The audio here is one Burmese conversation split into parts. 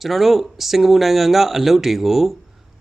ကျွန်တော်တို့စင်ကာပူနိုင်ငံကအလုပ်တွေကို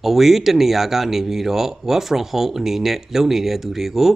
အဝေးတနေရာကနေပြီးတော့ work from home အနေနဲ့လုပ်နေတဲ့သူတွေကို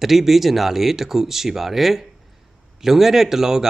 တတိပေးချင်တာလေးတစ်ခုရှိပါတယ်။လွန်ခဲ့တဲ့တလောက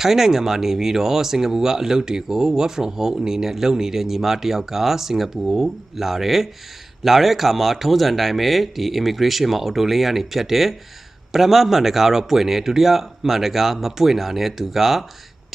ထိုင်းနိုင်ငံမှာနေပြီးတော့စင်ကာပူကအလုပ်တွေကို work from home အနေနဲ့လုပ်နေတဲ့ညီမတစ်ယောက်ကစင်ကာပူကိုလာတယ်။လာတဲ့အခါမှာထုံးစံတိုင်းပဲဒီ immigration မှာ auto lane ကနေဖြတ်တယ်။ပထမမှန်တကားတော့ပွင့်တယ်ဒုတိယမှန်တကားမပွင့်တာနဲ့သူက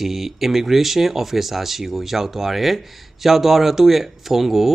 ဒီ immigration officer ရှိကိုရောက်သွားတယ်။ရောက်သွားတော့သူ့ရဲ့ဖုန်းကို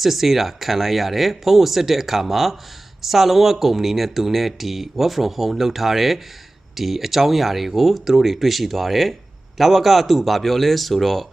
စစ်ဆေးတာခံလိုက်ရတယ်။ဖုန်းကိုစစ်တဲ့အခါမှာစာလုံးကကုမ္ပဏီနဲ့သူနဲ့ဒီ work from home လုပ်ထားတဲ့ဒီအကြောင်းအရာတွေကိုသူတို့တွေတွေ့ရှိသွားတယ်။လာဝကသူ့ဘာပြောလဲဆိုတော့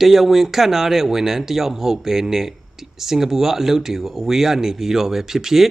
တရားဝင်ခန့်ထားတဲ့ဝန်ထမ်းတယောက်မဟုတ်ဘဲနဲ့ဒီစင်ကာပူကအလုပ်တွေကိုအဝေးကနေပြီးတော့ပဲဖြစ်ဖြစ်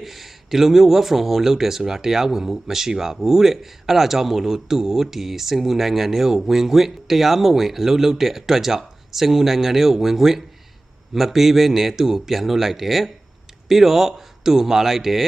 ဒီလိုမျိုး work from home လုပ်တယ်ဆိုတာတရားဝင်မှုမရှိပါဘူးတဲ့အဲ့ဒါကြောင့်မို့လို့သူ့ကိုဒီစင်ကာပူနိုင်ငံထဲကိုဝင်ခွင့်တရားမဝင်အလုပ်လုပ်တဲ့အတွက်ကြောင့်စင်ကာပူနိုင်ငံထဲကိုဝင်ခွင့်မပေးဘဲနဲ့သူ့ကိုပြန်လွှတ်လိုက်တယ်ပြီးတော့သူ့ကိုမှားလိုက်တယ်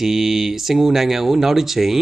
ဒီစင်ကာပူနိုင်ငံကိုနောက်တစ်ချိန်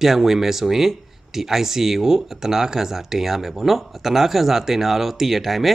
ပြန်ဝင်မယ်ဆိုရင်ဒီ ICA ကိုအတနာခံစာတင်ရမယ်ပေါ့နော်အတနာခံစာတင်တာတော့သိတဲ့အတိုင်းပဲ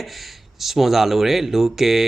sponsor လုပ်တယ် local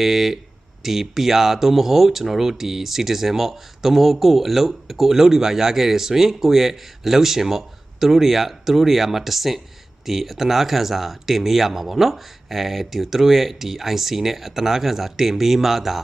ဒီ PR သို့မဟုတ်ကျွန်တော်တို့ဒီ citizen ပေါ့သို့မဟုတ်ကိုယ်အလုပ်ကိုယ်အလုပ်တွေပါရခဲ့တယ်ဆိုရင်ကိုယ့်ရဲ့အလုပ်ရှင်ပေါ့သူတို့တွေကသူတို့တွေကမှတဆင့်ဒီအတနာခံစာတင်ပေးရမှာပေါ့နော်အဲဒီသူတို့ရဲ့ဒီ IC နဲ့အတနာခံစာတင်ပေးမှသာ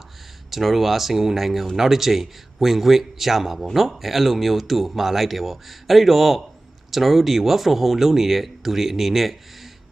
ကျွန်တော်တို့ကစင်ကာပူနိုင်ငံကိုနောက်တစ်ချိန်ဝင်ခွင့်ရမှာပေါ့နော်အဲအဲ့လိုမျိုးသူ့မှားလိုက်တယ်ပေါ့အဲ့ဒီတော့ကျွန်တော်တို့ဒီ work from home လုပ်နေတဲ့သူတွေအနေနဲ့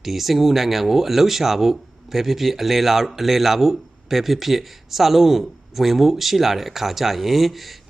ဒီစင်ကာပူနိုင်ငံကိုအလုပ်ရှာဖို့ဘယ်ဖြစ်ဖြစ်အလဲလာအလဲလာဖို့ ဘယ်ဖြစ်ဖြစ်စလုံးဝင်ဖို့ရှိလာတဲ့အခါကျရင်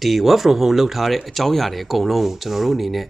ဒီ work from home လုပ်ထားတဲ့အကြောင်းအရာတွေအကုန်လုံးကိုကျွန်တော်တို့အနေနဲ့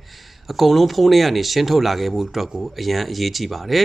အကုန်လုံးဖုန်းထဲကနေရှင်းထုတ်လာခဲ့ဖို့အတွက်ကိုအရန်အရေးကြီးပါတယ်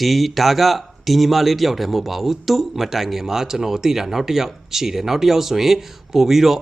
ဒီဒါကဒီညီမလေးတယောက်တည်းမဟုတ်ပါဘူးသူ့မတိုင်ခင်မှာကျွန်တော်သိတာနောက်တစ်ယောက်ရှိတယ်နောက်တစ်ယောက်ဆိုရင်ပို့ပြီးတော့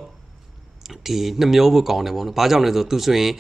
ဒီနှမျိုးဖို့ကောင်းတယ်ပေါ့နော်ဘာကြောင့်လဲဆိုသူဆိုရင်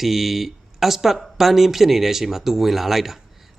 ဒီ aspect planning ဖြစ်နေတဲ့အချိန်မှာသူဝင်လာလိုက်တာ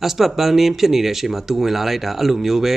aspect planning ဖြစ်နေတဲ့အချိန်မှာသူဝင်လာလိုက်တာအဲ့လိုမျိုးပဲ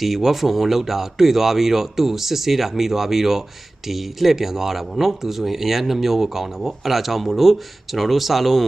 ဒီ work from home လောက်တာတွေ့သွားပြီးတော့သူ့စစ်ဆေးတာမိသွားပြီးတော့ဒီလှည့်ပြန်သွားတာပေါ့နော်သူဆိုရင်အရန်နှမျိုးဖို့ကောင်းတာပေါ့အဲ့ဒါကြောင့်မို့လို့ကျွန်တော်တို့စလုံး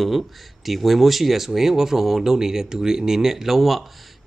ဒီဝင်ဖို့ရှိတယ်ဆိုရင် work from home လုပ်နေတဲ့သူတွေအနေနဲ့လုံးဝ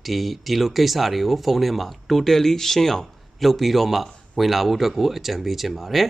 ဒီဒီလိုကိစ္စတွေကိုဖုန်းထဲမှာ totally ရှင်းအောင်လုပ်ပြီးတော့မှဝင်လာဖို့အတွက်ကိုအကြံပေးခြင်းပါတယ်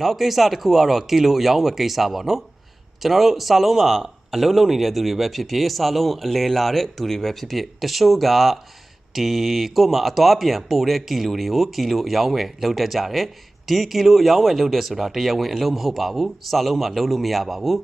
နောက်ကိစ္စတစ်ခုကတော့ကီလိုအယောင်းဝယ်ကိစ္စပေါ့နော်ကျွန်တော်တို့စာလုံးမှာအလုပ်လုပ်နေတဲ့သူတွေပဲဖြစ်ဖြစ်စာလုံးအလဲလာတဲ့သူတွေပဲဖြစ်ဖြစ်တချို့က ဒီကို့မှာအသွားပြန်ပို့တဲ့ကီလိုတွေကိုကီလိုအယောင်းဝယ်လုပ်တတ်ကြတယ်ဒီကီလိုအယောင်းဝယ်လုပ်တဲ့ဆိုတာတရားဝင်အလုပ်မဟုတ်ပါဘူးစာလုံးမှာလုပ်လို့မရပါဘူး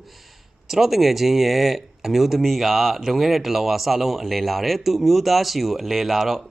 ကျွန်တော်တငယ်ချင်းရဲ့အမျိုးသမီးကလွန်ခဲ့တဲ့တလောကစာလုံးအလဲလာတယ်သူအမျိုးသားရှိကိုအလဲလာတော့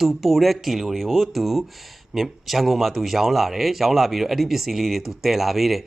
သူပို့တဲ့ကီလိုတွေကိုသူရန်ကုန်မှာသူရောင်းလာတယ်ရောင်းလာပြီးတော့အဲ့ဒီပစ္စည်းလေးတွေသူတည်လာပေးတယ်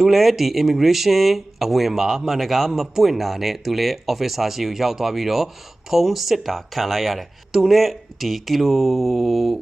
သူလည်းဒီ immigration အဝင်မှာမှန်တကားမပွင့်တာနဲ့သူလည်း officer ရှိကိုရောက်သွားပြီးတော့ဖုံးစစ်တာခံလိုက်ရတယ်သူနဲ့ဒီကီလို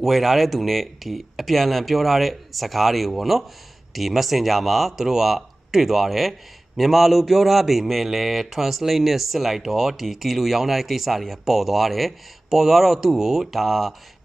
ဝယ်ထားတဲ့သူနဲ့ဒီအပြန်အလှန်ပြောထားတဲ့စကားတွေကိုပေါ့နော်ဒီ messenger မှာသူတို့ကတွေ့သွားတယ် မြန်မာလိုပြောထားပေမဲ့လည်း translate နဲ့စစ်လိုက်တော့ဒီကီလိုရောင်းတဲ့ကိစ္စတွေကပေါ်သွားတယ်ပေါ်သွားတော့သူ့ကိုဒါ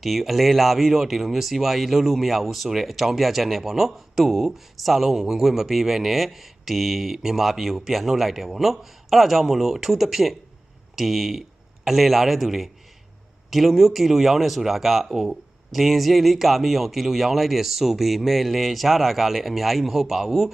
ဒီအလဲလာပြီးတော့ဒီလိုမျိုးစီးပွားရေးလုပ်လို့မရဘူးဆိုတဲ့အကြောင်းပြချက်နဲ့ပေါ့နော်သူ့ကိုစလုံးဝင်ခွင့်မပေးဘဲနဲ့ဒီမြန်မာပြည်ကိုပြန်နှုတ်လိုက်တယ်ပေါ့နော်အဲ့ဒါကြောင့်မလို့အထူးသဖြင့်ဒီအလဲလာတဲ့သူတွေဒီလိုမျိုးကီလိုရောင်းနေဆိုတာကဟို လင်းစရိတ်လေးကာမိအောင်ကီလိုရောင်းလိုက်တယ်ဆိုပေမဲ့လည်းရတာကလည်းအများကြီးမဟုတ်ပါဘူး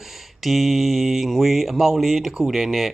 ဒီငွေအမောင့်လေးတစ်ခုတည်းနဲ့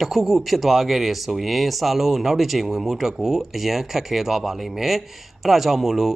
တစ်ခုခုဖြစ်သွားခဲ့တယ်ဆိုရင်စာလုံးနောက်တစ်ချိန်ဝင်မှုအတွက်ကိုအရန်ခက်ခဲသွားပါလိမ့်မယ်အဲ့ဒါကြောင့်မို့လို့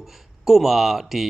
ကို့မှာဒီ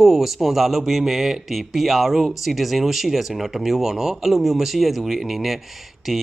ကိုစပွန်ဆာလုပ်ပေးမယ်ဒီ PR တို့ citizen တို့ရှိတယ်ဆိုရင်တော့တမျိုးပေါ့နော်အဲ့လိုမျိုးမရှိတဲ့လူတွေအနေနဲ့ဒီ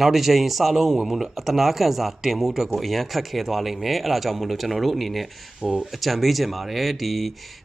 နောက်တစ်ချိန်စလုံးဝင်မှုအတနာခံစာတင်မှုအတွက်ကိုအရန်ခက်ခဲသွားလိမ့်မယ်အဲ့ဒါကြောင့်မို့လို့ကျွန်တော်တို့အနေနဲ့ဟိုအကြံပေးခြင်းပါတယ်ဒီ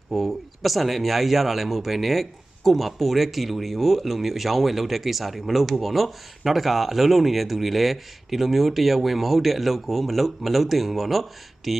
ဟိုပတ်စံလည်းအများကြီးရတာလည်းမဟုတ်ဘဲနဲ့ကို့မှာပိုတဲ့ကီလိုတွေကိုအလိုမျိုးအယောင်းဝယ်လုပ်တဲ့ကိစ္စတွေမလုပ်ဖို့ပေါ့နော်နောက်တစ်ခါအလုပ်လုပ်နေတဲ့သူတွေလည်းဒီလိုမျိုးတရားဝင်မဟုတ်တဲ့အလုပ်ကိုမလုပ်မလုပ်သင့်ဘူးပေါ့နော်ဒီ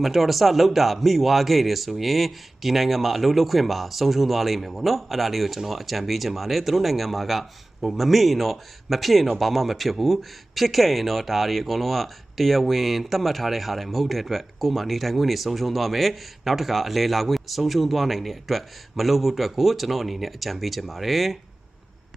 မတော်တဆလောက်တာမိဝါခဲ့တယ်ဆိုရင်ဒီနိုင်ငံမှာအလုပ်လုပ်ခွင့်ပါဆုံးရှုံးသွားလိမ့်မယ်ပေါ့နော်အဲ့ဒါလေးကိုကျွန်တော်အကြံပေးခြင်းပါလေသူတို့နိုင်ငံမှာကဟိုမမေ့ရင်တော့မဖြစ်ရင်တော့ဘာမှမဖြစ်ဘူးဖြစ်ခဲ့ရင်တော့ဒါတွေအကုန်လုံးကတရားဝင်သတ်မှတ်ထားတဲ့ဟာတွေမဟုတ်တဲ့အတွက်ကိုယ်မှနေထိုင်ခွင့်တွေဆုံးရှုံးသွားမယ်နောက်တစ်ခါအလဲလာခွင့်ဆုံးရှုံးသွားနိုင်တဲ့အတွက်မလုပ်ဖို့အတွက်ကိုကျွန်တော်အနေနဲ့အကြံပေးခြင်းပါတယ်